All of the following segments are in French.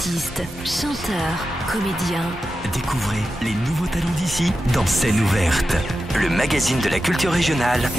Artistes, chanteurs, comédiens. Découvrez les nouveaux talents d'ici dans Scène ouverte, le magazine de la culture régionale.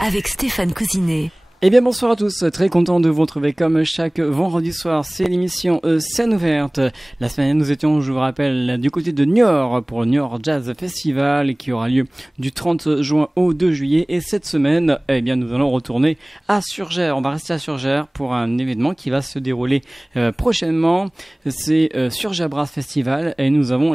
Avec Stéphane Cousinet. Eh bien bonsoir à tous, très content de vous retrouver comme chaque vendredi soir, c'est l'émission euh, Scène ouverte. La semaine nous étions, je vous rappelle, du côté de Niort pour le Niort Jazz Festival qui aura lieu du 30 juin au 2 juillet et cette semaine, eh bien nous allons retourner à Surgère. On va rester à Surgère pour un événement qui va se dérouler euh, prochainement. C'est euh, Surgère Brass Festival et nous avons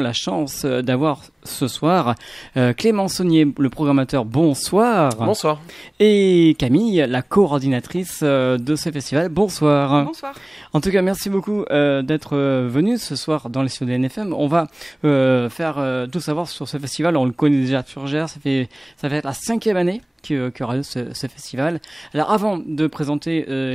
la chance d'avoir ce soir euh, Clément Saunier, le programmateur. Bonsoir. Bonsoir. Et Camille, la coordinatrice euh, de ce festival. Bonsoir. Bonsoir. En tout cas, merci beaucoup euh, d'être venu ce soir dans les studios de NFM. On va euh, faire euh, tout savoir sur ce festival. On le connaît déjà de Surgère. Ça fait ça fait la cinquième année que- qu'aura ce, festival. Alors, avant de présenter euh,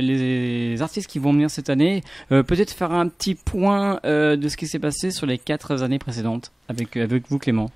les artistes qui vont venir cette année, euh, peut-être faire un petit point euh, de ce qui s'est passé sur les quatre années précédentes avec avec vous, Clément.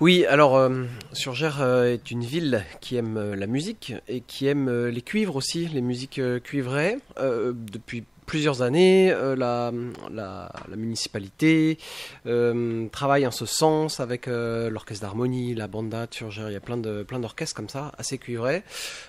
Oui, alors euh, Surgère est une ville qui aime la musique et qui aime les cuivres aussi, les musiques cuivrées. Depuis plusieurs années, euh, la, la, municipalité euh, travaille en ce sens avec euh, l'orchestre d'harmonie, la banda Surgère. Il y a plein de plein d'orchestres comme ça, assez cuivrés.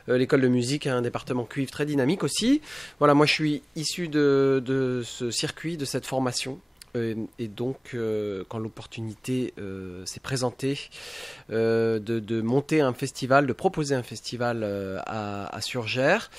L'école de musique a un département cuivre très dynamique aussi. Voilà, moi je suis issu de, de ce circuit, de cette formation. Euh, et donc, euh, quand l'opportunité euh, s'est présentée de, monter un festival, de proposer un festival à, à Surgère,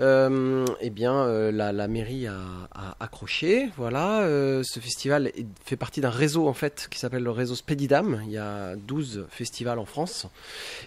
euh, eh bien, la, mairie a, accroché. Voilà, ce festival est- fait partie d'un réseau en fait qui s'appelle le réseau Spedidam. Il y a 12 festivals en France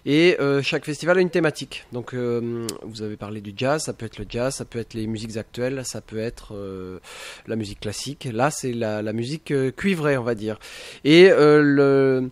et chaque festival a une thématique. Donc, vous avez parlé du jazz, ça peut être le jazz, ça peut être les musiques actuelles, ça peut être la musique classique. Là, c'est la musique euh, cuivrée, on va dire. Et euh, le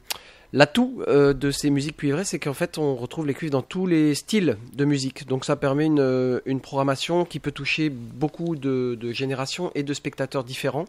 L'atout euh, de ces musiques cuivrées, c'est qu'en fait, on retrouve les cuivres dans tous les styles de musique. Donc, ça permet une, euh, une programmation qui peut toucher beaucoup de, de générations et de spectateurs différents,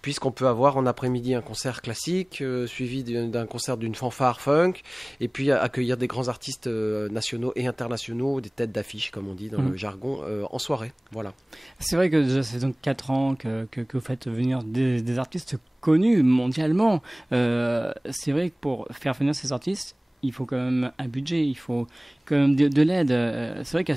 puisqu'on peut avoir en après-midi un concert classique, euh, suivi d'un concert d'une fanfare funk, et puis accueillir des grands artistes euh, nationaux et internationaux, des têtes d'affiche, comme on dit dans Mhm. le jargon, euh, en soirée. Voilà. C'est vrai que déjà, c'est donc 4 ans que, que, que vous faites venir des, des artistes connus mondialement. Euh, c'est vrai que pour faire venir ces artistes, il faut quand même un budget, il faut quand même de, de l'aide. Euh, C'est vrai qu'à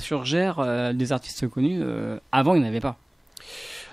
Surgère, euh, des artistes connus, euh, avant, il n'y en avait pas.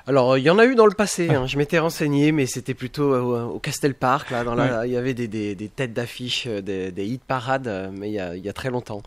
Alors, il y en a eu dans le passé. hein. Je m'étais renseigné, mais c'était plutôt euh, au Castel Park. Là, dans la, il y avait des, des, des têtes d'affiche, euh, des, des hit parades, euh, mais il y a, il y a très longtemps.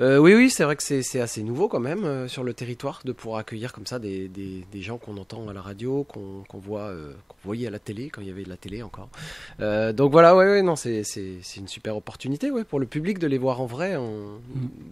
Euh, oui, oui, c'est vrai que c'est c'est assez nouveau quand même euh, sur le territoire de pouvoir accueillir comme ça des, des, des gens qu'on entend à la radio, qu'on qu'on voit, euh, qu'on voyait à la télé quand il y avait de la télé encore. Donc voilà, ouais, ouais, non, c'est c'est c'est une super opportunité, ouais, pour le public de les voir en vrai, en-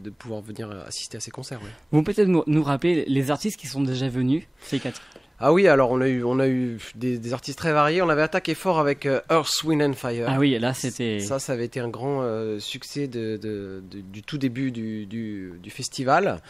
de pouvoir venir assister à ces concerts. Ouais. Vous pouvez peut-être nous, nous rappeler les artistes qui sont déjà venus, ces quatre? Ah oui, alors on a eu, on a eu des, des artistes très variés. On avait attaqué fort avec euh, Earth, Wind and Fire. Ah oui, là, c'était. Ça, ça avait été un grand euh, succès de, de- de- du tout début du, du- du festival.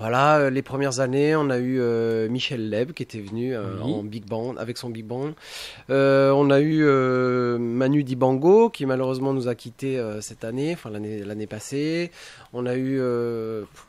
Voilà, euh, les premières années, on a eu euh, Michel Leb qui était venu euh, Oui. en big band avec son big band. Euh, on a eu Manu Dibango qui malheureusement nous a quittés euh, cette année, enfin l'année l'année passée. On a eu,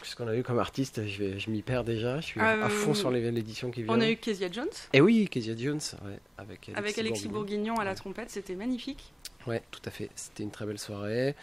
qu'est-ce qu'on a eu comme artiste? Je, vais- je m'y perds déjà. Je suis à fond sur l'édition qui vient. On a eu Kezia Jones Et oui, Kezia Jones, ouais, avec Alexis, avec Alexis Bourguignon. Bourguignon à la trompette, c'était magnifique. Ouais, tout à fait. C'était une très belle soirée.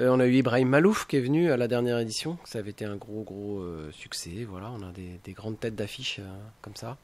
Euh, on a eu Ibrahim Malouf qui est venu à la dernière édition. Ça avait été un gros, gros euh, succès. Voilà, on a des, des grandes têtes d'affiche euh, comme ça.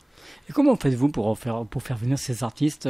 Et comment faites-vous pour faire, pour faire venir ces artistes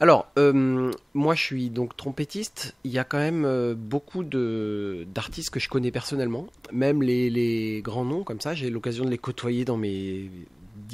Alors, moi, je suis donc trompettiste. Il y a quand même beaucoup d'artistes que je connais personnellement, même les, les grands noms comme ça. J'ai l'occasion de les côtoyer dans mes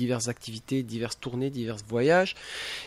diverses activités, diverses tournées, divers voyages.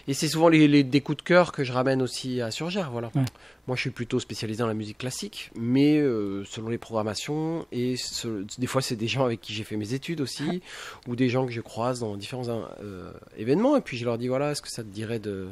Et c'est souvent les, les- des coups de cœur que je ramène aussi à Surgère. Voilà. Ouais. Moi, je suis plutôt spécialisé dans la musique classique, mais euh, selon les programmations, et ce- des fois, c'est des gens avec qui j'ai fait mes études aussi, ou des gens que je croise dans différents euh, événements, et puis je leur dis voilà, est-ce que ça te dirait de,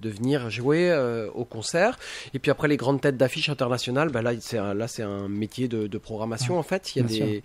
de venir jouer euh, au concert. Et puis après, les grandes têtes d'affiches internationales, bah là, c'est un, là, c'est un métier de, de programmation en fait. Il y a des,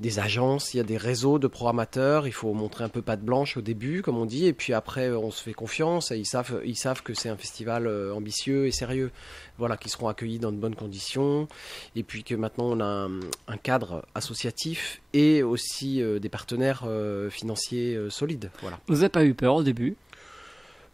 des agences, il y a des réseaux de programmateurs, il faut montrer un peu patte blanche au début, comme on dit, et puis après, on se fait confiance, et ils savent, ils savent que c'est un festival euh, ambitieux et sérieux. Voilà, qui seront accueillis dans de bonnes conditions, et puis que maintenant on a un, un cadre associatif et aussi euh, des partenaires euh, financiers solides. Voilà. Vous n'avez pas eu peur au début?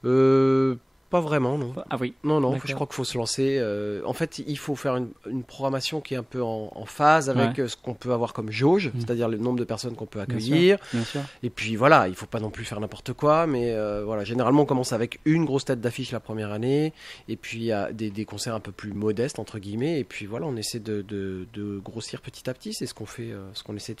Euh, pas vraiment, non. Ah oui. Non, non, je crois qu'il faut se lancer. euh, en fait, il faut faire une, une programmation qui est un peu en, en phase avec Ouais. euh, ce qu'on peut avoir comme jauge, Mhm. c'est-à-dire le nombre de personnes qu'on peut Bien sûr. accueillir. Bien sûr. Et puis voilà, il faut pas non plus faire n'importe quoi, mais euh, voilà, généralement on commence avec une grosse tête d'affiche la première année, et puis il y a des, des concerts un peu plus modestes entre guillemets, et puis voilà, on essaie de, de- de grossir petit à petit, c'est ce qu'on fait, euh, ce qu'on essaie de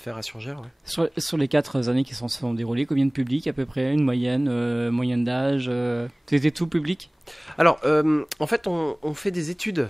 faire à Surgère. ouais. Sur, sur les quatre années qui s'en sont déroulées, combien de public à peu près Une moyenne, moyenne d'âge C'était tout public Alors, euh, en fait, on, fait des études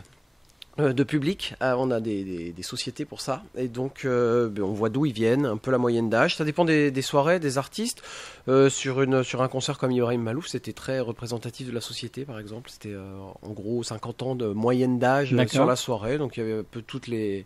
de public. Euh, on a des, des- des sociétés pour ça. Et donc, euh, ben, on voit d'où ils viennent, un peu la moyenne d'âge. Ça dépend des, des soirées, des artistes. Euh, sur, une, sur un concert comme Ibrahim Malouf, c'était très représentatif de la société, par exemple. C'était euh, en gros 50 ans de moyenne d'âge euh, sur la soirée. Donc, il y avait un peu toutes les,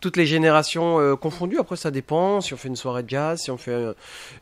toutes les générations euh, confondues. Après, ça dépend. Si on fait une soirée de jazz, si on fait euh,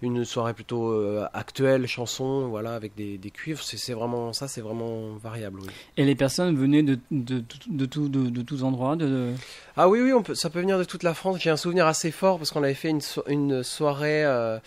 une soirée plutôt euh, actuelle, chanson, voilà, avec des, cuivres, c'est c'est vraiment ça, c'est vraiment variable. Oui. Et les personnes venaient de, de, de, de, tout- de, de tous endroits de, Ah oui, oui, on peut, ça peut venir de toute la France. J'ai un souvenir assez fort parce qu'on avait fait une, so- une soirée euh,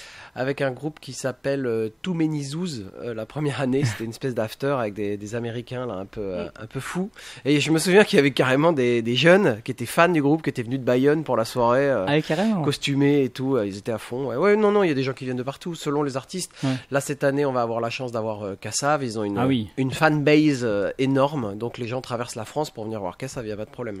avec un groupe qui s'appelle euh, Too Many Zoos euh, la première année. C'était une espèce d'after avec des, des Américains là, un peu, euh, un peu fous. Et je me souviens qu'il y avait carrément des, des jeunes qui étaient fans du groupe, qui étaient venus de Bayonne pour la soirée. Ah, costumés et tout, ils étaient à fond. Ouais, ouais, non, non, il y a des gens qui viennent de partout, selon les artistes. Ouais. Là, cette année, on va avoir la chance d'avoir Kassav. Ils ont une, Ah oui. une fanbase énorme, donc les gens traversent la France pour venir voir Kassav, il n'y a pas de problème.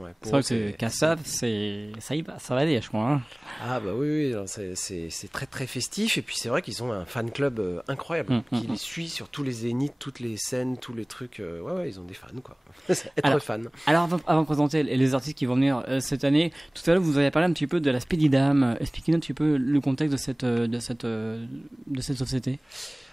ouais. C'est Que c'est ça y va, ça va aller, je crois. hein. Ah bah oui, oui, c'est- très très festif, et puis c'est vrai qu'ils ont un fan club euh, incroyable, Mm, qui mm, les suit sur tous les zéniths, toutes les scènes, tous les trucs. euh, ouais, ouais, ils ont des fans, quoi. Être Alors- fan. Alors avant, avant de présenter les artistes qui vont venir euh, cette année, tout à l'heure vous avez parlé un petit peu de la Spedidam. Expliquez-nous un petit peu le contexte de cette de cette de cette société.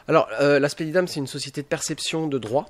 Alors, euh, la Spedidam, c'est une société de perception de droits.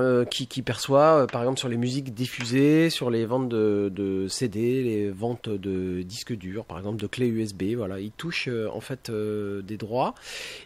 Euh, qui, qui perçoit, euh, par exemple, sur les musiques diffusées, sur les ventes de, de CD, les ventes de disques durs, par exemple, de clés USB. Voilà, il touche euh, en fait euh, des droits.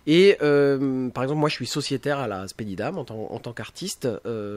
Et euh, par exemple, moi, je suis sociétaire à la Spedidam en tant, en tant qu'artiste.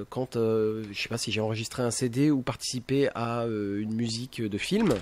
quand, je sais pas si j'ai enregistré un CD ou participé à une musique de film,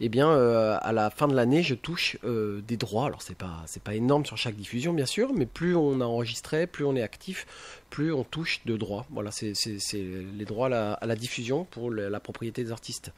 eh bien, à la fin de l'année, je touche des droits. Alors, c'est pas, c'est pas énorme sur chaque diffusion, bien sûr, mais plus on a enregistré, plus on est actif, plus on touche de droits. Voilà, c'est, les droits à la, à la diffusion pour la propriété des artistes.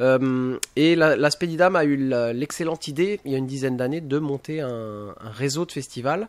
Euh, et la, la Spedidam a eu l'excellente idée, il y a une dizaine d'années, de monter un réseau de festivals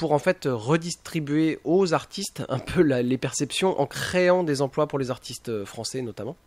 pour en fait redistribuer aux artistes un peu les perceptions en créant des emplois pour les artistes euh, français notamment.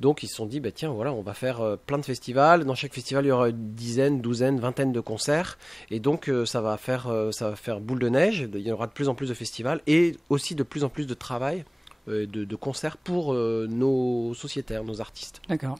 Donc ils se sont dit, bah, tiens, voilà, on va faire euh, plein de festivals. Dans chaque festival, il y aura une dizaine, douzaine, vingtaine de concerts. Et donc euh, ça, va faire, ça va faire boule de neige. Il y aura de plus en plus de festivals et aussi de plus en plus de travail, de, de concerts pour nos sociétaires, nos artistes. D'accord.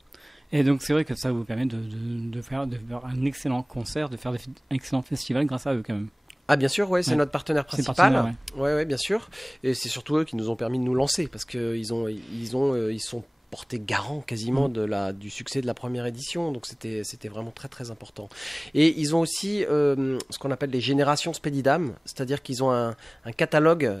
Et donc c'est vrai que ça vous permet de, faire, de faire un excellent concert, de faire un excellent festival grâce à eux quand même. Ah bien sûr, ouais, c'est Ouais. notre partenaire principal. partenaire, ouais. Ouais, ouais, bien sûr. Et c'est surtout eux qui nous ont permis de nous lancer parce qu'ils ont, ils ont, euh, ils sont portés garants quasiment Mm. de la, du succès de la première édition. Donc c'était, c'était vraiment très très important. Et ils ont aussi euh, ce qu'on appelle les générations Spedidam, c'est-à-dire qu'ils ont un, un catalogue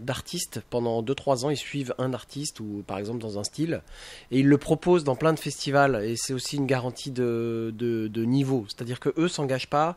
d'artistes pendant 2-3 ans. Ils suivent un artiste ou par exemple dans un style et ils le proposent dans plein de festivals. Et c'est aussi une garantie de, de, de niveau, c'est-à-dire que eux s'engagent pas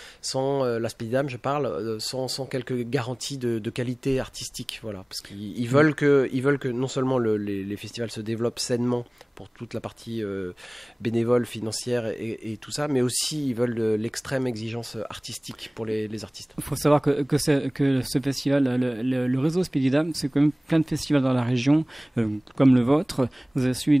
sans euh, la Spedidam, je parle, euh, sans, sans quelques garanties de, de qualité artistique, voilà, parce qu'ils ils veulent que, ils veulent que non seulement le- les, les festivals se développent sainement pour toute la partie euh, bénévole, financière et, et tout ça, mais aussi ils veulent de l'extrême exigence artistique pour les, les artistes. Il faut savoir que, que, ce festival, le, le- le réseau Spedidam, c'est quand même plein de festivals dans la région, euh, comme le vôtre. Vous avez celui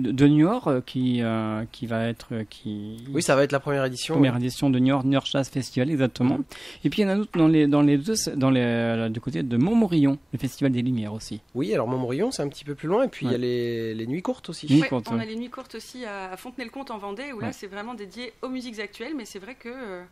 de, Niort euh, qui, euh, qui va être qui Oui, ça va être la première édition. première édition de Niort, Niort Jazz Festival exactement. Et puis il y en a d'autres dans les dans les deux dans les du côté de Montmorillon, le festival des Lumières aussi. Oui, alors Montmorillon, c'est un petit peu plus loin, et puis il y a les, les nuits courtes aussi. Nuits Ouais, courtes, on. A les nuits courtes aussi à, Fontenay-le-Comte en Vendée, où Ouais. là c'est vraiment dédié aux musiques actuelles, mais c'est vrai que euh,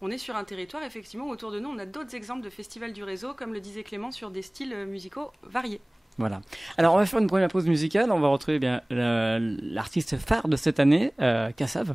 on est sur un territoire, effectivement, autour de nous, on a d'autres exemples de festivals du réseau, comme le disait Clément, sur des styles euh, musicaux variés. Voilà. Alors on va faire une première pause musicale. On va retrouver bien la- l'artiste phare de cette année, euh, Kassav.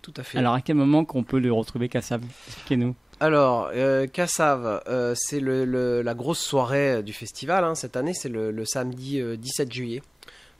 Tout à fait. Alors à quel moment qu'on peut le retrouver Kassav Expliquez-nous. Alors, euh, Kassav, euh, c'est le, le- la grosse soirée euh, du festival. hein. Cette année, c'est le, le samedi euh, 17 juillet.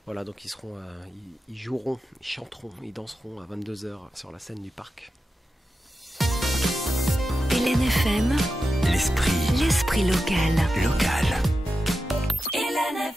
Voilà, donc ils seront, euh, ils, joueront, ils chanteront, ils danseront à 22h sur la scène du parc. Hélène FM, l'esprit, l'esprit local, local. Hélène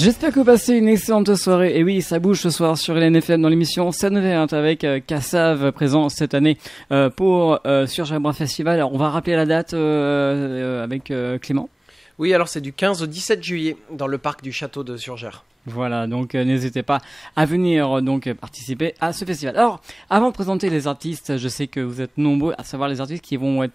J'espère que vous passez une excellente soirée. Et oui, ça bouge ce soir sur LNFM dans l'émission verte avec euh, Kassav présent cette année euh, pour euh, sur Festival. Alors, on va rappeler la date euh, euh, avec euh, Clément. Oui, alors c'est du 15 au 17 juillet dans le parc du château de Surgères. Voilà, donc euh, n'hésitez pas à venir euh, donc participer à ce festival. Alors, avant de présenter les artistes, je sais que vous êtes nombreux à savoir les artistes qui vont être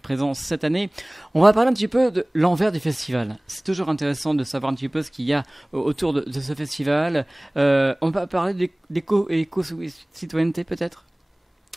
présents cette année. On va parler un petit peu de l'envers du festival. C'est toujours intéressant de savoir un petit peu ce qu'il y a euh, autour de, ce festival. On va parler d'éco- d'éco éco-citoyenneté peut-être?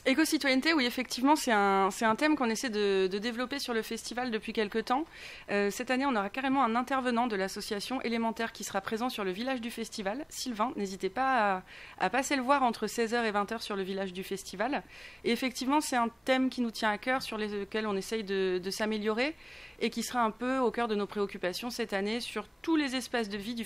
Éco-citoyenneté, oui, effectivement, c'est un, un thème qu'on essaie de, développer sur le festival depuis quelques temps. Euh, cette année, on aura carrément un intervenant de l'association élémentaire qui sera présent sur le village du festival. Sylvain, n'hésitez pas à, passer le voir entre 16h et 20h sur le village du festival. Et effectivement, c'est un thème qui nous tient à cœur, sur lequel on essaye de, s'améliorer et qui sera un peu au cœur de nos préoccupations cette année sur tous les espaces de vie du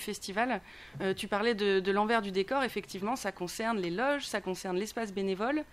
festival. Euh, tu parlais de, l'envers du décor, effectivement, ça concerne les loges, ça concerne l'espace bénévole,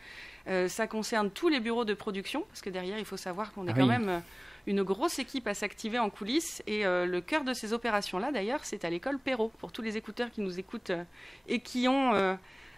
ça concerne tous les bureaux de production, parce que derrière, il faut savoir qu'on est Ah quand même euh, une grosse équipe à s'activer en coulisses. Et euh, le cœur de ces opérations-là, d'ailleurs, c'est à l'école Perrault, pour tous les écouteurs qui nous écoutent euh, et qui ont euh,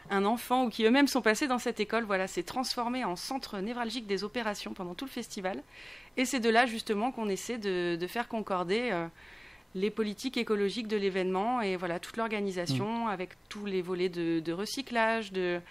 un enfant ou qui eux-mêmes sont passés dans cette école. Voilà, c'est transformé en centre névralgique des opérations pendant tout le festival. Et c'est de là, justement, qu'on essaie de, de faire concorder. euh, les politiques écologiques de l'événement et voilà toute l'organisation avec tous les volets de, de recyclage, de,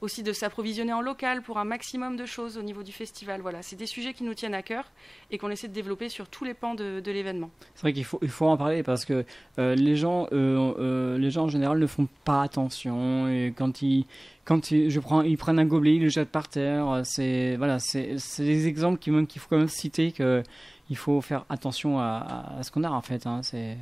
aussi de s'approvisionner en local pour un maximum de choses au niveau du festival. Voilà, c'est des sujets qui nous tiennent à cœur et qu'on essaie de développer sur tous les pans de, l'événement. C'est vrai qu'il faut, en parler parce que euh, les gens, euh, euh, les gens en général ne font pas attention et quand ils, quand ils, je prends, ils prennent un gobelet, ils le jettent par terre. C'est voilà, c'est, des exemples qu'il faut quand même citer que il faut faire attention à, à ce qu'on a en fait. Hein, c'est,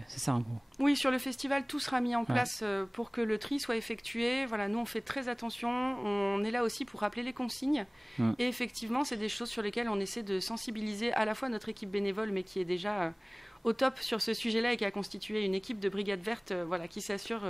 ça en gros. Oui, sur le festival, tout sera mis en place euh, pour que le tri soit effectué. Voilà, nous, on fait très attention. On est là aussi pour rappeler les consignes. Et effectivement, c'est des choses sur lesquelles on essaie de sensibiliser à la fois notre équipe bénévole, mais qui est déjà euh, au top sur ce sujet-là et qui a constitué une équipe de brigade verte euh, voilà, qui s'assure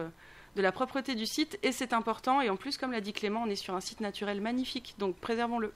de la propreté du site. Et c'est important. Et en plus, comme l'a dit Clément, on est sur un site naturel magnifique. Donc, préservons-le.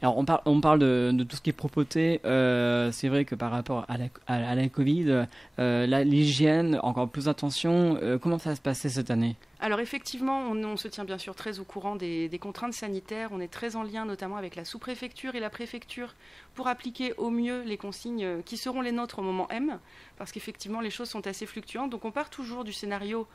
Alors on parle, on parle de, tout ce qui est propreté. Euh, c'est vrai que par rapport à la, à, à la Covid, euh, l'hygiène, encore plus attention. Euh, comment ça va se passer cette année? Alors effectivement, on, se tient bien sûr très au courant des, des contraintes sanitaires. On est très en lien notamment avec la sous-préfecture et la préfecture pour appliquer au mieux les consignes euh, qui seront les nôtres au moment M, parce qu'effectivement les choses sont assez fluctuantes. Donc on part toujours du scénario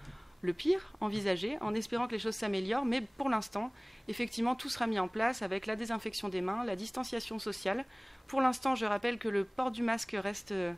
le pire envisagé, en espérant que les choses s'améliorent, mais pour l'instant, effectivement, tout sera mis en place avec la désinfection des mains, la distanciation sociale. Pour l'instant, je rappelle que le port du masque reste euh,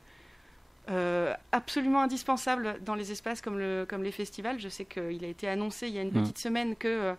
euh, absolument indispensable dans les espaces comme, le, comme les festivals. Je sais qu'il a été annoncé il y a une Mm. petite semaine que euh,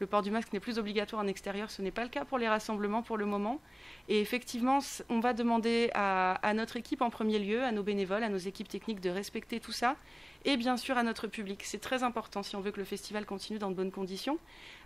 le port du masque n'est plus obligatoire en extérieur. Ce n'est pas le cas pour les rassemblements pour le moment. Et effectivement, on va demander à, à notre équipe en premier lieu, à nos bénévoles, à nos équipes techniques de respecter tout ça. Et bien sûr à notre public. C'est très important si on veut que le festival continue dans de bonnes conditions.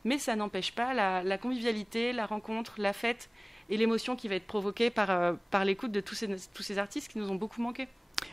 Mais ça n'empêche pas la, la convivialité, la rencontre, la fête et l'émotion qui va être provoquée par, euh, par l'écoute de tous ces, tous ces artistes qui nous ont beaucoup manqué.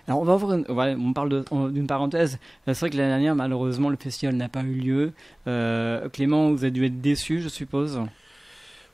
Alors on va ouvrir, une- on parle d'une parenthèse. Euh, C'est vrai que l'année dernière, malheureusement, le festival n'a pas eu lieu. Euh, Clément, vous avez dû être déçu, je suppose.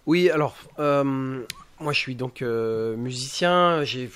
Oui, alors, euh, moi je suis donc euh, musicien. Je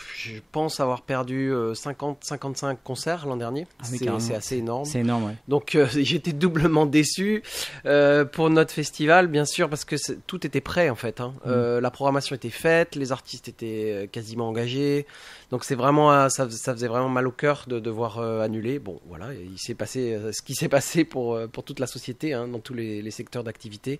pense avoir perdu 50-55 concerts l'an dernier. Ah c'est, assez énorme. C'est énorme, ouais. Donc euh, j'étais doublement déçu euh, pour notre festival, bien sûr, parce que tout était prêt en fait. hein. Euh, la programmation était faite, les artistes étaient euh, quasiment engagés. Donc c'est vraiment, euh, ça, ça faisait vraiment mal au cœur de devoir euh, annuler. Bon, voilà, il s'est passé euh, ce qui s'est passé pour euh, pour toute la société, hein, dans tous les, les secteurs d'activité.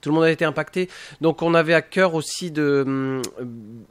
Tout le monde a été impacté. Donc on avait à cœur aussi de hum,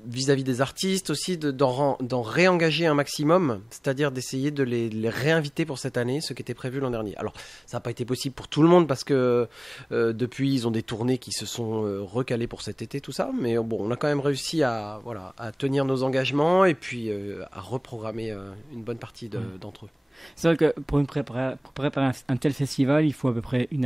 vis-à-vis des artistes aussi de d'en réengager un maximum, c'est-à-dire d'essayer de les, les réinviter pour cette année, ce qui était prévu l'an dernier. Alors ça n'a pas été possible pour tout le monde parce que euh, depuis ils ont des tournées qui se sont euh, recalées pour cet été, tout ça. Mais euh, bon, on a quand même réussi à voilà à tenir nos engagements et puis euh, à reprogrammer euh, une bonne partie de- d'entre eux. C'est vrai que pour, une préparer, pour préparer un, un tel festival, il faut à peu près une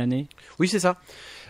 année. Oui, c'est ça.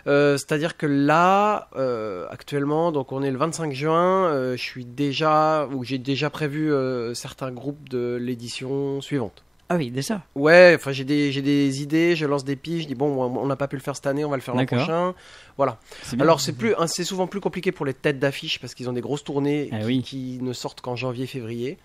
Euh, C'est-à-dire que là, euh, actuellement, donc on est le 25 juin, euh, je suis déjà, ou j'ai déjà prévu certains groupes de l'édition suivante. Ah oui, déjà. Ouais, enfin j'ai des, j'ai des idées, je lance des piges, je dis bon, on n'a pas pu le faire cette année, on va le faire l'an prochain. Voilà. Alors c'est plus, hein, c'est souvent plus compliqué pour les têtes d'affiche parce qu'ils ont des grosses tournées Ah qui, oui. qui ne sortent qu'en janvier, février.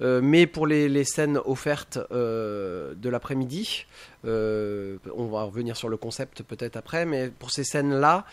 Euh, mais pour les, les scènes offertes euh, de l'après-midi, euh, on va revenir sur le concept peut-être après, mais pour ces scènes-là,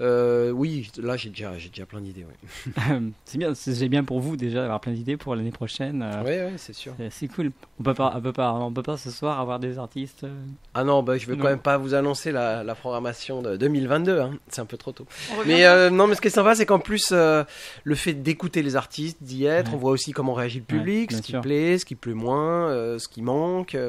euh, oui, là j'ai déjà, j'ai déjà plein d'idées. Ouais. c'est bien, c'est bien pour vous déjà d'avoir plein d'idées pour l'année prochaine. euh, ouais, c'est sûr. c'est- cool. On peut pas, on peut pas, on peut pas ce soir avoir des artistes. euh, Ah non, bah, je veux Non. quand même pas vous annoncer la, la programmation de 2022, hein. c'est un peu trop tôt. Mais euh, non, mais ce qui est sympa, c'est qu'en plus, euh, le fait d'écouter les artistes, d'y être, Ouais. on voit aussi comment réagit le public, ce qui sûr. plaît, ce qui plaît moins, euh, ce qui manque. euh,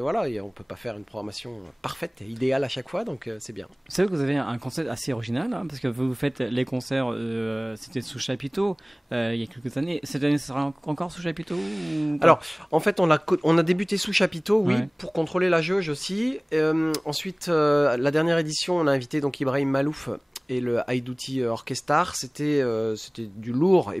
voilà, et on peut pas faire une programmation parfaite et idéale à chaque fois, donc euh, c'est bien. Vous savez que vous avez un concept assez original, hein, parce que vous faites les concerts, euh, c'était sous chapiteau euh, il y a quelques années. Cette année, ce sera en- encore sous chapiteau ou... Alors, En fait, on a, co- on a débuté sous chapiteau, oui, Ouais. pour contrôler la jauge aussi. Euh, ensuite, euh, la dernière édition, on a invité donc Ibrahim Malouf et le Haïdouti Orchestar. C'était euh, c'était du lourd. Et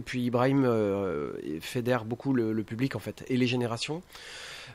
puis Ibrahim euh, fédère beaucoup le, le public, en fait, et les générations.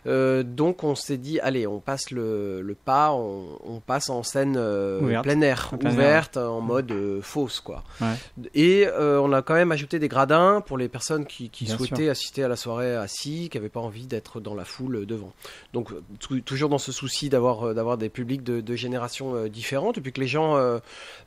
Euh, donc on s'est dit, allez, on passe le, le pas, on, on passe en scène euh, plein air, En plein air. ouverte, en mode euh, fausse, quoi. Ouais. Et euh, on a quand même ajouté des gradins pour les personnes qui, souhaitaient assister à la soirée assis, qui n'avaient pas envie d'être dans la foule devant. Donc tou- toujours dans ce souci d'avoir d'avoir des publics de, de générations différentes, et puis que les gens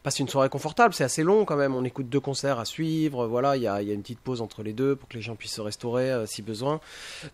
passent une soirée confortable. C'est assez long quand même. On écoute deux concerts à suivre. Voilà, il y a, il y a une petite pause entre les deux pour que les gens puissent se restaurer si besoin.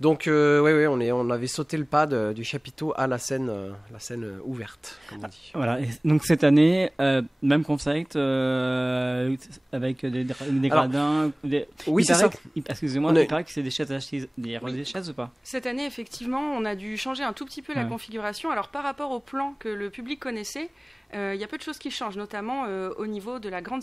Donc oui, oui, on est, on avait sauté le pas de- du chapiteau à la scène, euh, la scène euh, ouverte, comme on dit. Voilà. Et donc cette année, euh, même concept euh, avec des, des Alors, gradins. des- Oui, c'est ça. que- Excusez-moi, On est- il paraît que c'est des chaises assises, des, des chaises ou pas? Cette année, effectivement, on a dû changer un tout petit peu la Ouais. configuration. Alors, par rapport au plan que le public connaissait, il y a peu de choses qui changent, notamment euh, au niveau de la grande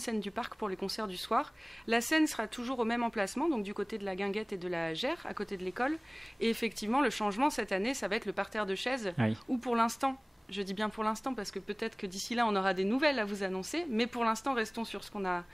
scène du parc pour les concerts du soir. La scène sera toujours au même emplacement, donc du côté de la guinguette et de la gère, à côté de l'école. Et effectivement, le changement cette année, ça va être le parterre de chaises, Oui. où pour l'instant, je dis bien pour l'instant parce que peut-être que d'ici là, on aura des nouvelles à vous annoncer, mais pour l'instant, restons sur ce qu'on a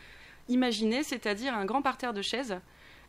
imaginé, c'est-à-dire un grand parterre de chaises,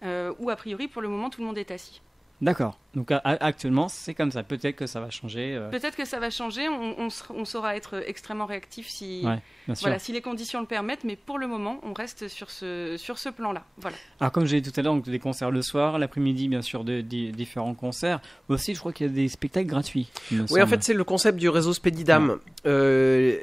euh, où a priori, pour le moment, tout le monde est assis. D'accord. Donc actuellement, c'est comme ça. Peut-être que ça va changer. euh, Peut-être que ça va changer, on, on sera- on saura être extrêmement réactif si, Ouais, voilà, si les conditions le permettent, mais pour le moment, on reste sur ce, sur ce plan-là. Voilà. Alors comme j'ai dit tout à l'heure, donc des concerts le soir, l'après-midi bien sûr de, des différents concerts. Aussi, je crois qu'il y a des spectacles gratuits. Oui, en fait, c'est le concept du réseau Spédidam. Euh,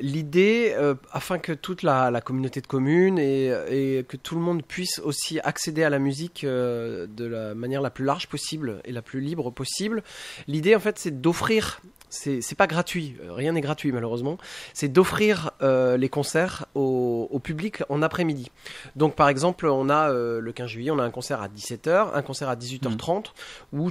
L'idée, euh, afin que toute la, la communauté de communes et, et que tout le monde puisse aussi accéder à la musique euh, de la manière la plus large possible et la plus libre possible, l'idée, en fait, c'est d'offrir. C'est c'est pas gratuit, euh, rien n'est gratuit malheureusement. C'est d'offrir euh, les concerts au, au public en après-midi. Donc par exemple, on a euh, le 15 juillet, on a un concert à 17h, un concert à 18h30 où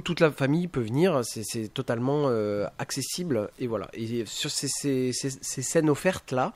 toute la famille peut venir. C'est- totalement euh, accessible et voilà. Et sur ces, ces- ces- ces scènes offertes là,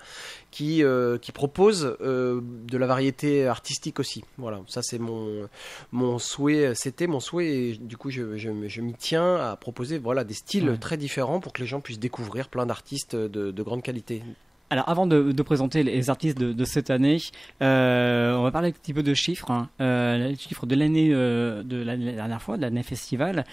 qui qui proposent de la variété artistique aussi. Voilà, ça c'est mon mon souhait. C'était mon souhait et du coup je, je, je m'y tiens à proposer voilà des styles très différents pour que les gens puissent découvrir plein d'artistes de, de grande qualité. Alors, avant de, présenter les artistes de, cette année, euh, on va parler un petit peu de chiffres. hein. Euh, les chiffres de l'année euh, de l'année dernière fois, de l'année festival.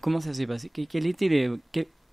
Comment ça s'est passé? Que- Quels étaient les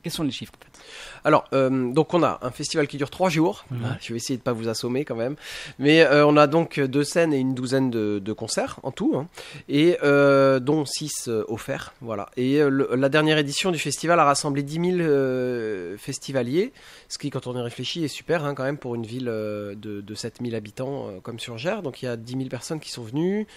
quels sont les chiffres en fait? Alors, euh, donc on a un festival qui dure trois jours. Ah, Je vais essayer de pas vous assommer quand même. Mais euh, on a donc deux scènes et une douzaine de, de concerts en tout, hein. et euh, dont six offerts. Voilà. Et le- la dernière édition du festival a rassemblé 10 000 euh, festivaliers, ce qui, quand on y réfléchit, est super hein, quand même pour une ville de, de 7 000 habitants comme Surgères. Donc il y a 10 000 personnes qui sont venues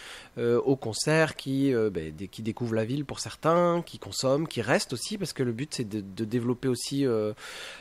au concert, qui, ben, qui découvrent la ville pour certains, qui consomment, qui restent aussi, parce que le but c'est de, de développer aussi euh,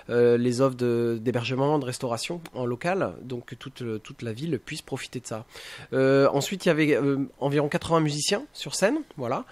euh, les offres d'hébergement, de, restauration en local, donc que toute, euh, toute la ville puisse profiter de ça. Ensuite, il y avait environ 80 musiciens sur scène, voilà.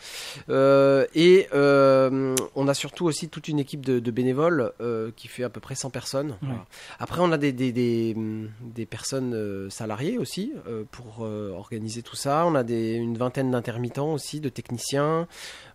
Et on a surtout aussi toute une équipe de, de bénévoles qui fait à peu près 100 personnes. voilà. Après, on a des, des, des, des personnes salariées aussi pour organiser tout ça. On a des, une vingtaine d'intermittents aussi, de techniciens.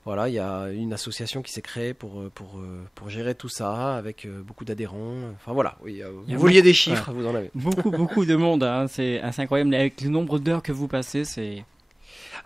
Voilà, il y a une association qui s'est créée pour, euh, pour, euh, pour gérer tout ça avec euh, beaucoup d'adhérents. Enfin voilà, oui, vous vouliez des chiffres, vous en avez. Beaucoup, beaucoup de monde. hein. C'est incroyable. Avec le nombre d'heures que vous passez, c'est.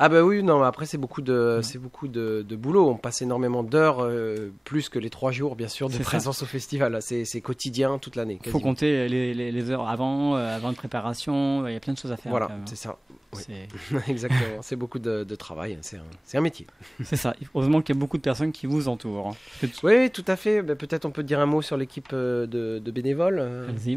Ah bah oui, non, après c'est beaucoup de, c'est beaucoup de, de boulot. On passe énormément d'heures, euh, plus que les trois jours, bien sûr, de ça. présence au festival. C'est quotidien toute l'année. Il faut compter les, les- les heures avant, euh, avant de préparation. Il y a plein de choses à faire. Voilà, même. c'est ça. Oui. Exactement. C'est beaucoup de, de travail. C'est un, c'est un métier. C'est ça. Heureusement qu'il y a beaucoup de personnes qui vous entourent. hein. Oui, oui, tout à fait. Ben, Peut-être on peut dire un mot sur l'équipe euh, de, de bénévoles. euh. Allez-y,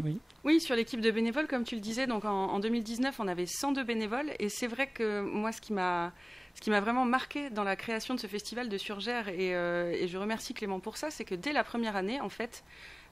oui. Oui, sur l'équipe de bénévoles, comme tu le disais, donc en, en 2019, on avait 102 bénévoles. Et c'est vrai que moi, ce qui m'a. Ce qui m'a vraiment marqué dans la création de ce festival de Surgère, et, euh, et je remercie Clément pour ça, c'est que dès la première année, en fait,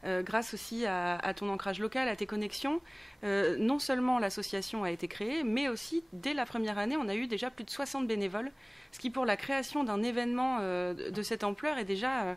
euh, grâce aussi à, à ton ancrage local, à tes connexions, euh, non seulement l'association a été créée, mais aussi dès la première année, on a eu déjà plus de 60 bénévoles, ce qui pour la création d'un événement euh, de- cette ampleur est déjà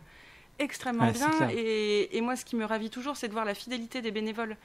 extrêmement Ouais, bien. et moi, ce qui me ravit toujours, c'est de voir la fidélité des bénévoles.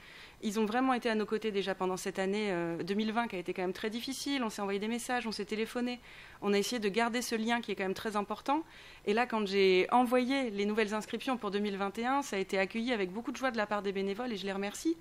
Ils ont vraiment été à nos côtés déjà pendant cette année euh, 2020 qui a été quand même très difficile. On s'est envoyé des messages, on s'est téléphoné. On a essayé de garder ce lien qui est quand même très important. Et là, quand j'ai envoyé les nouvelles inscriptions pour 2021, ça a été accueilli avec beaucoup de joie de la part des bénévoles et je les remercie.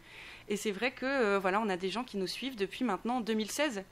Et c'est vrai que euh, voilà, on a des gens qui nous suivent depuis maintenant 2016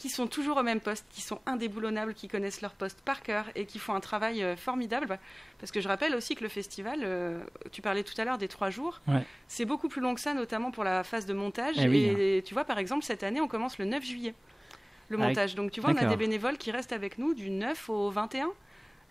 qui sont toujours au même poste, qui sont indéboulonnables, qui connaissent leur poste par cœur et qui font un travail euh, formidable. Parce que je rappelle aussi que le festival, euh, tu parlais tout à l'heure des trois jours, Ouais. c'est beaucoup plus long que ça, notamment pour la phase de montage. Eh oui, et tu vois, par exemple, cette année, on commence le 9 juillet, le Ah, montage. Donc tu vois, on a des bénévoles qui restent avec nous du 9 au 21.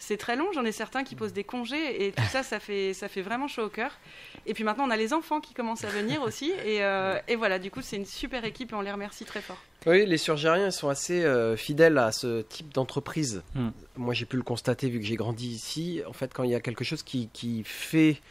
C'est très long, j'en ai certains qui posent des congés et tout ça, ça fait, ça fait vraiment chaud au cœur. Et puis maintenant, on a les enfants qui commencent à venir aussi. Et, euh, et voilà, du coup, c'est une super équipe et on les remercie très fort. Oui, les surgériens ils sont assez euh, fidèles à ce type d'entreprise. Hmm. Moi, j'ai pu le constater vu que j'ai grandi ici. En fait, quand il y a quelque chose qui, qui fait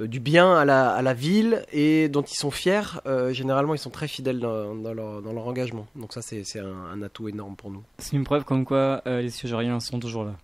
euh, du bien à la, à la ville et dont ils sont fiers, euh, généralement, ils sont très fidèles dans, dans leur, dans leur engagement. Donc ça, c'est un, un atout énorme pour nous. C'est une preuve comme quoi euh, les Sugériens sont toujours là.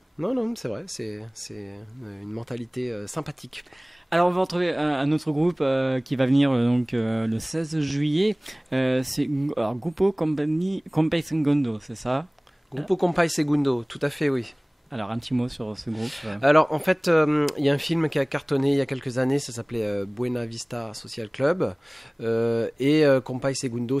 Non, non, c'est vrai. C'est c'est une mentalité euh, sympathique. Alors on va retrouver un, un autre groupe euh, qui va venir euh, donc euh, le 16 juillet. Euh, c'est alors, Grupo Compay Sengondo, c'est ça? Grupo Compay Segundo, tout à fait, oui. Alors un petit mot sur ce groupe. euh. Alors en fait, euh, il y a un film qui a cartonné il y a quelques années, ça s'appelait euh, Buena Vista Social Club, et Compay Segundo,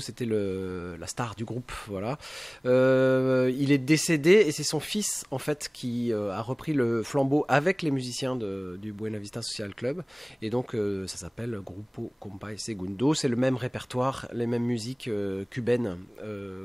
c'était la star du groupe, voilà. Il est décédé et c'est son fils en fait qui a repris le flambeau avec les musiciens du Buena Vista Social Club, et donc ça s'appelle Grupo Compay Segundo. C'est le même répertoire, les mêmes musiques cubaines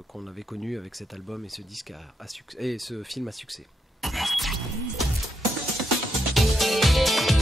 qu'on avait connues avec cet album et ce disque et ce film à succès.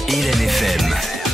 Hélène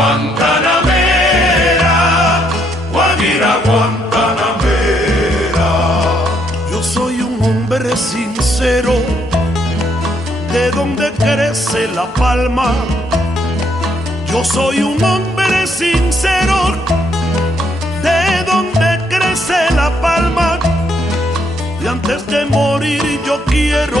De morir yo quiero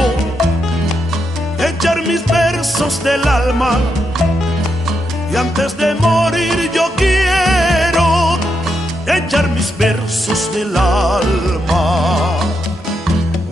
echar mis versos del alma. Y antes de morir yo quiero echar mis versos del alma.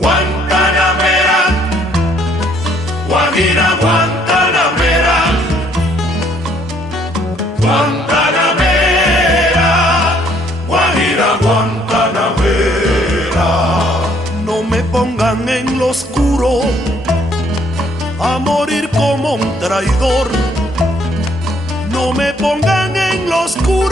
Guantanamera, Guajira, Guantanamera,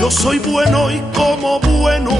Yo soy bueno y como bueno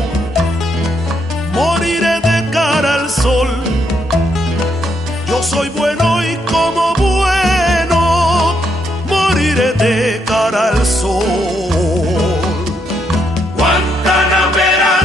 moriré de cara al sol. Yo soy bueno y como bueno moriré de cara al sol. Guantanamera,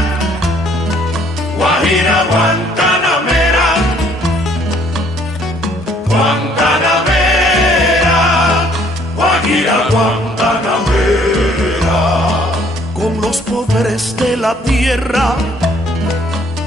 Guajira, Guantanamera, la tierra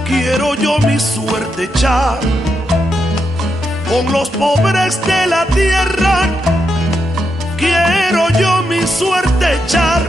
quiero yo mi suerte echar. Con los pobres de la tierra quiero yo mi suerte echar.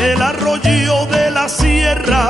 El arroyo de la sierra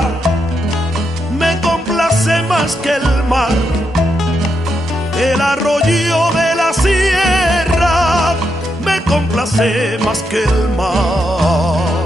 me complace más que el mar. El arroyo de la sierra me complace más que el mar.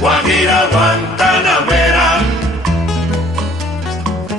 Guajira Guantanamera,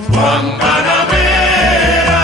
Guantanamera,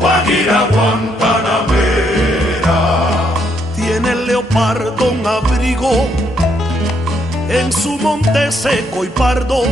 Guajira Guantanamera. Tiene el leopardo un abrigo en su monte seco y pardo.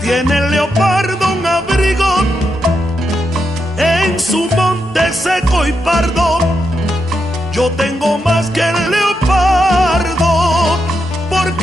Tiene el leopardo un abrigo en su monte seco y pardo. Yo tengo más que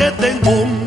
porque tengo un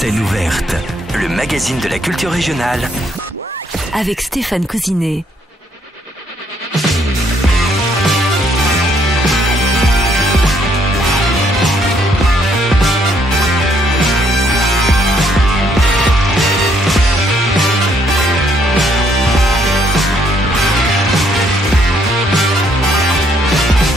Scène ouverte, le magazine de la culture régionale avec Stéphane Cousinet.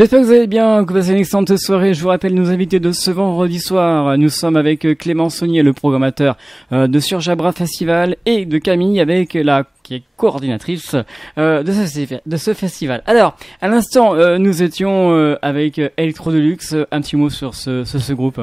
J'espère que vous allez bien, que vous passez une excellente soirée. Je vous rappelle nos invités de ce vendredi soir. Nous sommes avec euh, Clément Saunier, le programmateur euh, de Surjabra Festival, et de Camille avec la qui est coordinatrice euh, de, ce, festival. Alors, à l'instant, euh, nous étions euh, avec Electro Deluxe. Un petit mot sur ce, ce, groupe.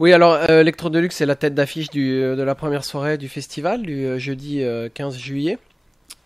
Oui, alors euh, Electro Deluxe, c'est la tête d'affiche de la première soirée du festival, du euh, jeudi euh, 15 juillet.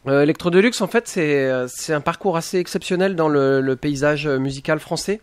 Euh, Electro Deluxe, en fait, c'est euh, c'est un parcours assez exceptionnel dans le, paysage euh, musical français.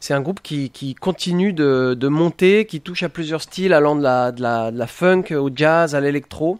C'est un groupe qui, continue de, monter, qui touche à plusieurs styles, allant de la, funk au jazz, à l'électro.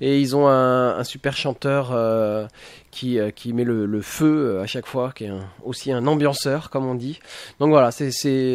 Et ils ont un, un super chanteur euh, qui, euh, qui met le, le feu euh, à chaque fois, qui est un- aussi un ambianceur, comme on dit. Donc voilà, c'est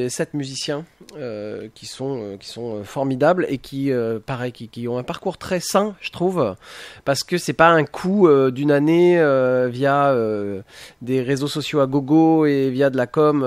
sept musiciens euh, qui sont, qui sont formidables et qui, euh, pareil, qui, qui ont un parcours très sain, je trouve, parce que c'est pas un coup euh, d'une année via des réseaux sociaux à gogo et via de la com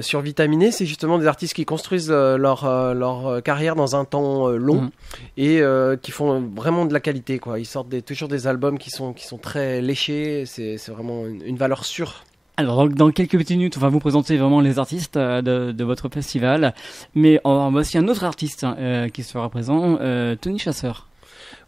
survitaminée. C'est justement des artistes qui construisent leur, leur carrière dans un temps long Mhm. et qui font vraiment de la qualité. Quoi. Ils sortent des, toujours des albums qui sont, qui sont très léchés. C'est c'est vraiment une, une valeur sûre. Alors, dans, dans quelques petites minutes, on va vous présenter vraiment les artistes euh, de, de votre festival. Mais on va aussi un autre artiste hein, euh, qui sera présent, euh, Tony Chasseur.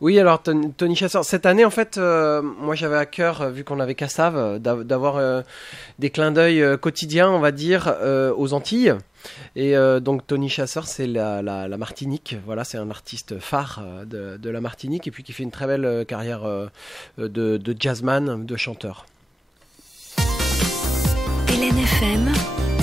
Oui, alors Ton- Tony Chasseur, cette année en fait, euh, moi j'avais à cœur, vu qu'on avait Cassav, d'av- d'avoir euh, des clins d'œil euh, quotidiens, on va dire, aux Antilles. Et euh, donc Tony Chasseur, c'est la, la, la Martinique. Voilà, c'est un artiste phare euh, de, de la Martinique et puis qui fait une très belle euh, carrière de, de jazzman, de chanteur. Hélène FM,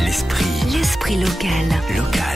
L'esprit l'esprit local. local.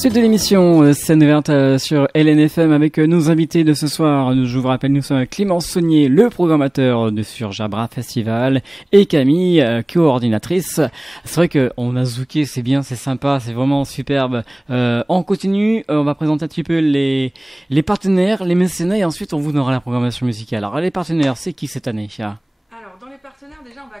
L'émission euh, Scène verte euh, sur LNFM avec euh, nos invités de ce soir. Je vous rappelle, nous sommes Clémence Saunier, le programmateur de sur Jabra Festival, et Camille, coordinatrice. C'est vrai qu'on a zouké, c'est bien, c'est sympa, c'est vraiment superbe. Euh, on continue, on va présenter un petit peu les, les partenaires, les mécénats, et ensuite on vous donnera la programmation musicale. Alors les partenaires, c'est qui cette année ah. Alors, dans les partenaires, déjà, on va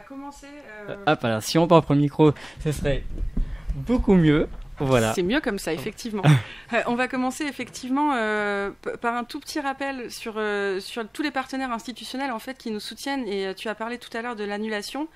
commencer. euh, Euh, Hop, alors si on part pour le micro, ce serait beaucoup mieux. Voilà. C'est mieux comme ça, effectivement. Euh, on va commencer effectivement euh, par un tout petit rappel sur, euh, sur tous les partenaires institutionnels en fait qui nous soutiennent. Et tu as parlé tout à l'heure de l'annulation.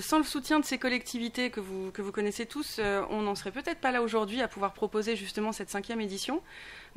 Sans le soutien de ces collectivités que vous, que vous connaissez tous, on n'en serait peut-être pas là aujourd'hui à pouvoir proposer justement cette cinquième édition.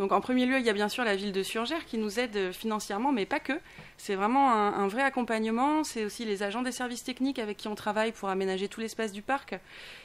Donc en premier lieu, il y a bien sûr la ville de Surgères qui nous aide euh, financièrement, mais pas que. C'est vraiment un, vrai accompagnement. C'est aussi les agents des services techniques avec qui on travaille pour aménager tout l'espace du parc.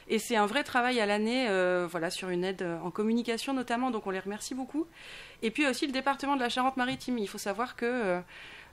Et c'est un vrai travail à l'année, euh, voilà, sur une aide euh, en communication notamment, donc on les remercie beaucoup. Et puis aussi le département de la Charente-Maritime. Il faut savoir que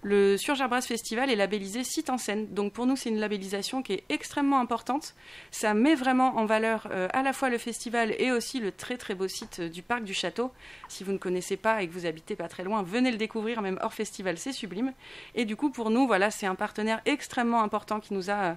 le Surgerbras Festival est labellisé site en scène. Donc pour nous, c'est une labellisation qui est extrêmement importante. Ça met vraiment en valeur euh, à la fois le festival et aussi le très très beau site euh, du parc du château. Si vous ne connaissez pas et que vous habitez pas très loin, venez le découvrir, même hors festival, c'est sublime. Et du coup, pour nous, voilà, c'est un partenaire extrêmement important qui nous a euh,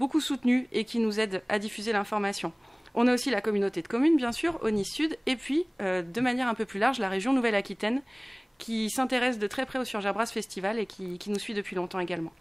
beaucoup soutenus et qui nous aide à diffuser l'information. On a aussi la communauté de communes, bien sûr, Onis Sud, et puis, de manière un peu plus large, la région Nouvelle-Aquitaine, qui s'intéresse de très près au Surgerbras Festival et qui, nous suit depuis longtemps également.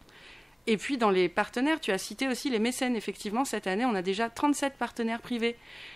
Et puis dans les partenaires, tu as cité aussi les mécènes. Effectivement, cette année, on a déjà 37 partenaires privés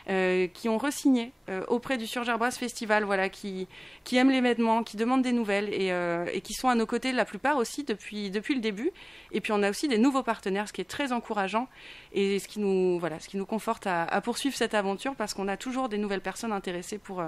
euh, qui ont resigné euh, auprès du Surgerbras Festival, voilà, qui, qui aiment l'événement, qui demandent des nouvelles et, euh, qui sont à nos côtés la plupart aussi depuis, le début. Et puis on a aussi des nouveaux partenaires, ce qui est très encourageant et ce qui nous, voilà, ce qui nous conforte à, à poursuivre cette aventure parce qu'on a toujours des nouvelles personnes intéressées pour,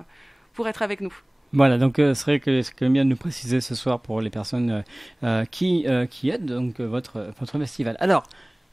pour être avec nous. Voilà, donc euh, ce serait que c'est quand même bien de nous préciser ce soir pour les personnes euh, euh, qui, euh, qui aident donc euh, votre, votre festival. Alors,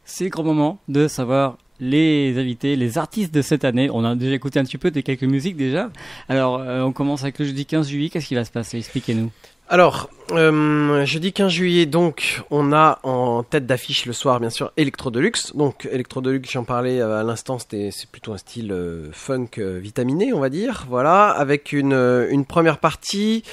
c'est le grand moment de savoir les invités, les artistes de cette année. On a déjà écouté un petit peu des quelques musiques déjà. Alors, euh, on commence avec le jeudi 15 juillet. Qu'est-ce qui va se passer? Expliquez-nous. Alors, euh, jeudi 15 juillet, donc, on a en tête d'affiche le soir, bien sûr, Electro Deluxe. Donc, Electro Deluxe, j'en parlais euh, à l'instant, c'est plutôt un style euh, funk vitaminé, on va dire. Voilà, avec une, une première partie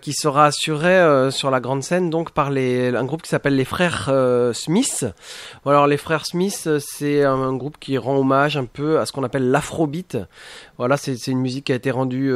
qui sera assurée sur la grande scène, donc, par les, un groupe qui s'appelle les Frères Smith. Alors, les Frères Smith, c'est un, un groupe qui rend hommage un peu à ce qu'on appelle l'afrobeat. Voilà, c'est, une musique qui a été rendue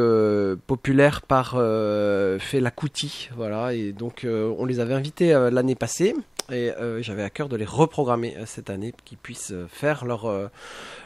populaire par Fela Kuti. Voilà, et donc euh, on les avait invités euh, l'année passée et euh, j'avais à cœur de les reprogrammer cette année qu'ils puissent faire leur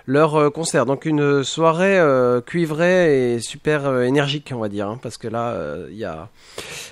leur concert. Donc une soirée cuivrée et super énergique, on va dire, hein, parce que là il y a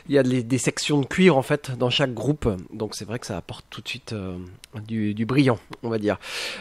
y a des, sections de cuivre en fait dans chaque groupe, donc c'est vrai que ça apporte tout de suite du, brillant, on va dire.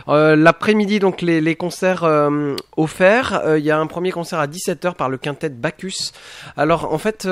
Euh, L'après-midi, donc les, concerts euh, offerts. Euh, Il y a un premier concert à 17h par le quintet Bacchus. Alors en fait,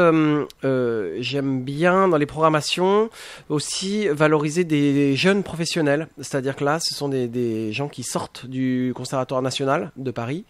j'aime bien dans les programmations aussi valoriser des jeunes professionnels. C'est-à-dire que là, ce sont des, des gens qui sortent du Conservatoire national de Paris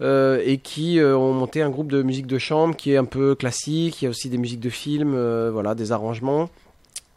et qui ont monté un groupe de musique de chambre qui est un peu classique. Il y a aussi des musiques de films, voilà, des arrangements.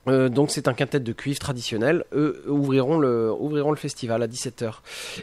Euh, donc c'est un quintet de cuivre traditionnel. Eux ouvriront le, festival à 17h.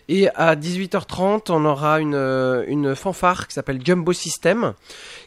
Et à 18h30, on aura une, euh, une fanfare qui s'appelle Jumbo System,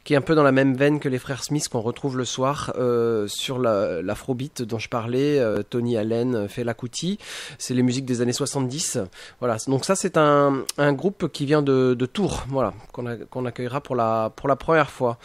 qui est un peu dans la même veine que les frères Smith qu'on retrouve le soir euh, sur la- l'afrobeat dont je parlais. euh, Tony Allen, Fela Kuti. C'est les musiques des années 70. Voilà. Donc ça c'est un, un groupe qui vient de, de Tours, voilà, qu'on qu'on accueillera pour la, pour la première fois.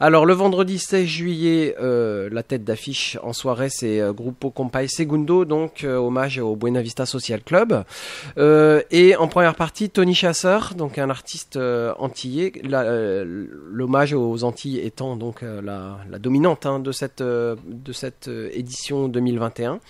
Alors le vendredi 16 juillet, euh, la tête d'affiche en soirée, c'est euh, Grupo Compay Segundo, donc euh, hommage au Buena Vista Social Club. Euh, et en première partie, Tony Chasseur, donc un artiste euh, antillais. La- euh, L'hommage aux Antilles étant donc euh, la, dominante hein, de cette, euh, de cette euh, édition 2021.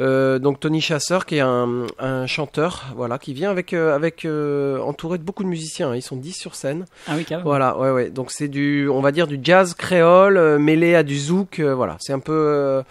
Euh, donc Tony Chasseur qui est un, un chanteur voilà qui vient avec euh, avec euh, entouré de beaucoup de musiciens hein. ils sont 10 sur scène Ah oui, carrément. voilà, ouais, ouais. Donc c'est du, on va dire du jazz créole euh, mêlé à du zouk. voilà, c'est un peu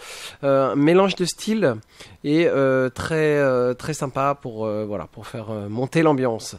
un mélange de styles et euh, très euh, très sympa pour euh, voilà pour faire monter l'ambiance.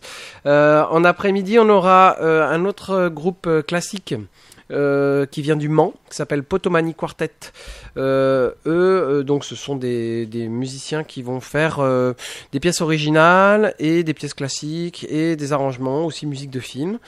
Euh, en après-midi, on aura euh, un autre groupe classique. Euh, qui vient du Mans, qui s'appelle Potomani Quartet. Euh, eux, euh, donc, ce sont des, musiciens qui vont faire euh, des pièces originales et des pièces classiques et des arrangements, aussi musique de film.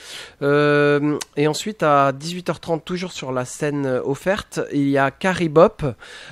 Et ensuite, à 18h30, toujours sur la scène offerte, il y a Caribop.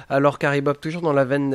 Alors, Caribop, toujours dans la veine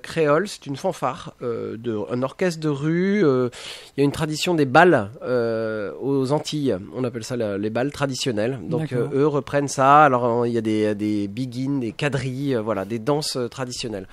créole, c'est une fanfare, de, un orchestre de rue. il y a une tradition des balles aux Antilles. On appelle ça les balles traditionnelles. Donc, euh, eux reprennent ça. Alors, il y a des, des biguines, des quadrilles, euh, voilà, des danses euh, traditionnelles.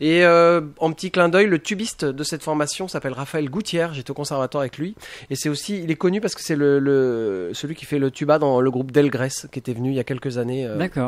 Et en petit clin d'œil, le tubiste de cette formation s'appelle Raphaël Gouttière. J'étais au conservatoire avec lui. Et c'est aussi, il est connu parce que c'est le, le- celui qui fait le tuba dans le groupe Delgrès, qui était venu il y a quelques années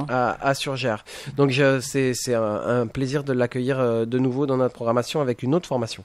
à, à Surgères. Donc c'est c'est un, un plaisir de l'accueillir de nouveau dans notre programmation avec une autre formation.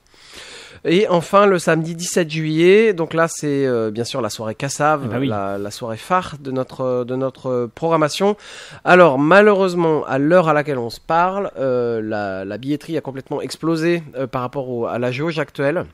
Et enfin, le samedi 17 juillet, donc là c'est euh, bien sûr la soirée Cassave, Eh ben oui. la, la soirée phare de notre, de notre programmation. Alors malheureusement, à l'heure à laquelle on se parle, euh, la, la billetterie a complètement explosé euh, par rapport au- à la jauge actuelle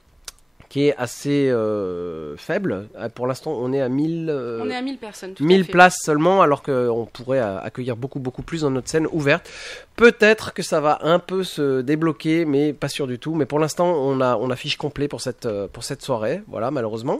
qui est assez euh, faible. Euh, Pour l'instant, on est à 1000, euh, On est à 1000 personnes. Tout à 1000 fait. places seulement, alors qu'on pourrait accueillir beaucoup, beaucoup plus dans notre scène ouverte. Peut-être que ça va un peu se débloquer, mais pas sûr du tout. Mais pour l'instant, on a, on a fiche complet pour cette, pour cette soirée. Voilà, malheureusement.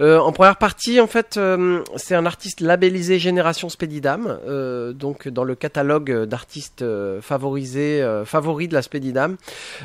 Euh, en première partie, en fait, c'est un artiste labellisé Génération Spédidam, donc dans le catalogue d'artistes favorisés, favoris de la Spédidam.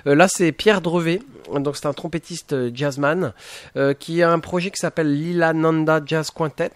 Là, c'est Pierre Drevet, donc c'est un trompettiste euh, euh, qui a un projet qui s'appelle Lila Nanda Jazz Quintet.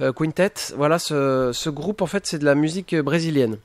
Euh, Quintet, voilà, ce, ce groupe en fait c'est de la musique brésilienne.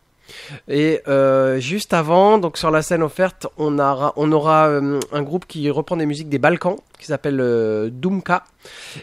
Et euh, juste avant, donc sur la scène offerte, on aura, on aura un groupe qui reprend des musiques des Balkans, qui s'appelle euh.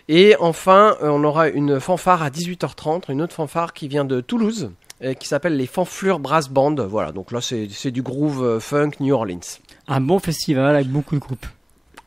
Et enfin, on aura une fanfare à 18h30, une autre fanfare qui vient de Toulouse, euh, qui s'appelle les Fanflures Brass Band. Voilà, donc là c'est du groove funk New Orleans. Un bon festival avec beaucoup de groupes.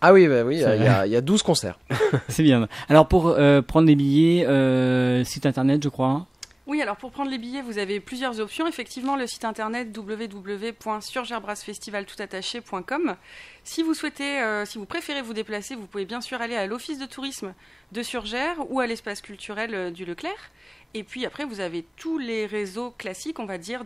Ah oui, bah oui, il y, a- il y a- il y a 12 concerts. C'est bien. Alors pour euh, prendre les billets, euh, site internet, je crois. Oui, alors pour prendre les billets, vous avez plusieurs options. Effectivement, le site internet www.surgerbrasfestivaltoutattaché.com. Si vous souhaitez, euh, si vous préférez vous déplacer, vous pouvez bien sûr aller à l'office de tourisme de Surgères ou à l'espace culturel du Leclerc. Et puis après, vous avez tous les réseaux classiques, on va dire,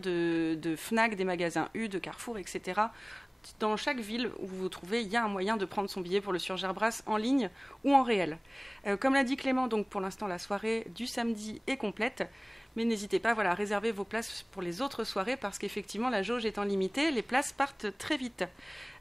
de, de Fnac, des magasins U, de Carrefour, etc. Dans chaque ville où vous vous trouvez, il y a un moyen de prendre son billet pour le Surgères Brass en ligne ou en réel. Euh, comme l'a dit Clément, donc pour l'instant, la soirée du samedi est complète. Mais n'hésitez pas voilà, à réserver vos places pour les autres soirées parce qu'effectivement, la jauge étant limitée, les places partent très vite.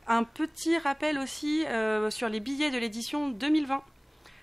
Un petit rappel aussi euh, sur les billets de l'édition 2020.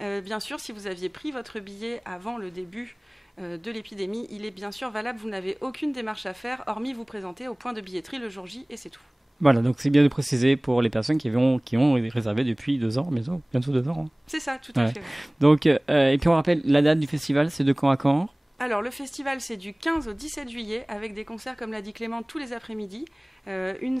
Euh, bien sûr, si vous aviez pris votre billet avant le début de l'épidémie, il est bien sûr valable. Vous n'avez aucune démarche à faire, hormis vous présenter au point de billetterie le jour J, et c'est tout. Voilà, donc c'est bien de préciser pour les personnes qui ont, qui ont réservé depuis deux ans, bientôt, bientôt deux ans. hein. C'est ça, tout à Ouais. fait. Donc, euh, et puis on rappelle la date du festival, c'est de quand à quand? Alors, le festival, c'est du 15 au 17 juillet, avec des concerts, comme l'a dit Clément, tous les après-midi. Euh, une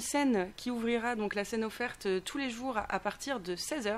scène qui ouvrira, donc la scène offerte, euh, tous les jours à, partir de 16h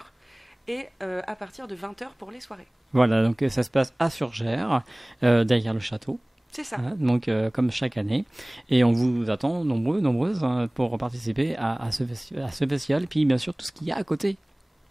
et euh, à partir de 20h pour les soirées. Voilà, donc ça se passe à Surgères, derrière le château. C'est ça. Voilà, donc euh, comme chaque année. Et on vous attend nombreux, nombreuses hein, pour participer à, à ce à ce festival. Et puis bien sûr, tout ce qu'il y a à côté.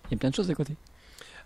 Il y a plein de choses à côté.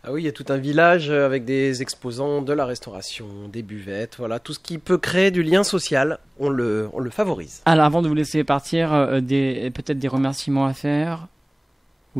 Ah oui, il y a tout un village euh, avec des exposants, de la restauration, des buvettes, voilà, tout ce qui peut créer du lien social, on le, on le favorise. Alors avant de vous laisser partir, euh, des, peut-être des remerciements à faire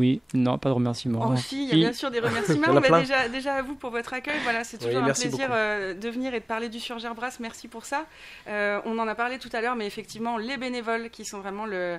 Oui, non, pas de remerciements. Oh, si, il y a bien sûr des remerciements. Bah, déjà, déjà à vous pour votre accueil. Voilà, c'est Oui, toujours un plaisir euh, de venir et de parler du Surgère Brass. Merci pour ça. Euh, on en a parlé tout à l'heure, mais effectivement, les bénévoles qui sont vraiment le,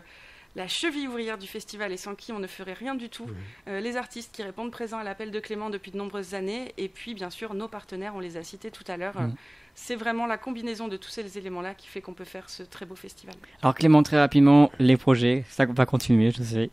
la cheville ouvrière du festival et sans qui on ne ferait rien du tout. Euh, les artistes qui répondent présents à l'appel de Clément depuis de nombreuses années. Et puis, bien sûr, nos partenaires, on les a cités tout à l'heure. Mhm. C'est vraiment la combinaison de tous ces éléments-là qui fait qu'on peut faire ce très beau festival. Alors Clément, très rapidement, les projets, ça va continuer, je sais.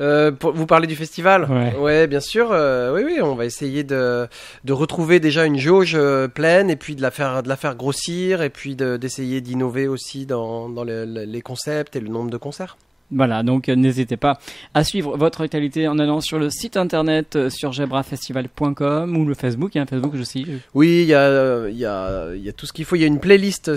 Euh, pour- vous parlez du festival Ouais. bien sûr. euh, oui, oui, on va essayer de, de retrouver déjà une jauge euh, pleine et puis de la faire, de la faire grossir et puis de- d'essayer d'innover aussi dans, dans le- le- les concepts et le nombre de concerts. Voilà, donc euh, n'hésitez pas à suivre votre actualité en allant sur le site internet euh, sur gebrafestival.com ou le Facebook, il y a un Facebook aussi. Oui, il y a, il y, a, il y a tout ce qu'il faut. Il y a une playlist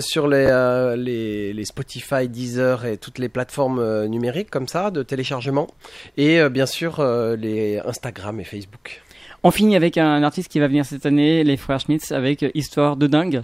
sur les, euh, les, les Spotify, Deezer et toutes les plateformes euh, numériques comme ça de téléchargement. Et euh, bien sûr les Instagram et Facebook. On finit avec un artiste qui va venir cette année, les frères Schmitz, avec Histoire de dingue.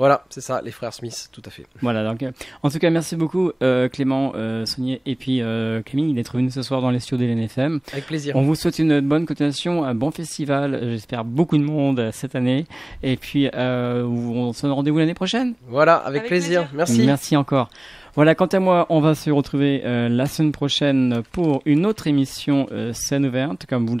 Voilà, c'est ça, les frères Smith, tout à fait. Voilà, donc euh, en tout cas, merci beaucoup euh, Clément, euh, Sonier et puis euh, Camille d'être venus ce soir dans les studios de l'NFM. Avec plaisir. On vous souhaite une bonne continuation, un bon festival. J'espère beaucoup de monde cette année. Et puis, euh, on se donne rendez-vous l'année prochaine. Voilà, avec, Avec plaisir. plaisir. Merci. Merci encore. Voilà, quant à moi, on va se retrouver euh, la semaine prochaine pour une autre émission euh, scène ouverte, comme vous le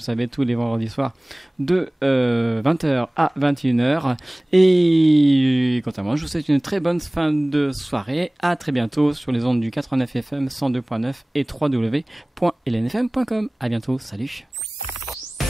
savez, tous les vendredis soirs, de euh, 20h à 21h. Et quant à moi, je vous souhaite une très bonne fin de soirée. À très bientôt sur les ondes du 89 FM 102.9 et www.lnfm.com. À bientôt, salut.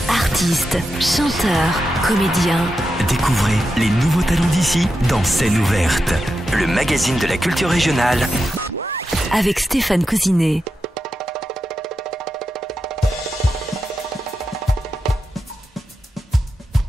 Artistes, chanteurs, comédiens, Découvrez les nouveaux talents d'ici dans Scène ouverte, le magazine de la culture régionale avec Stéphane Cousinet.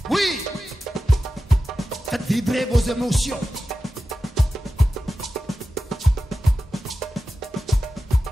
Oui Faites vibrer vos émotions.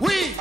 Oui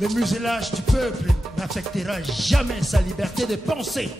Le muselage du peuple n'affectera jamais sa liberté de penser.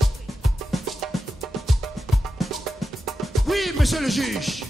Oui, monsieur le juge.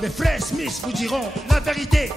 Les frères Smith vous diront la vérité.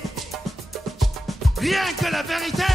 Rien que la vérité.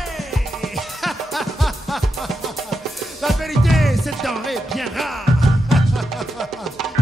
La vérité, c'est denrée bien rare.